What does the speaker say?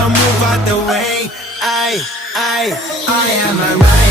so move out the way. I, I, I am a right.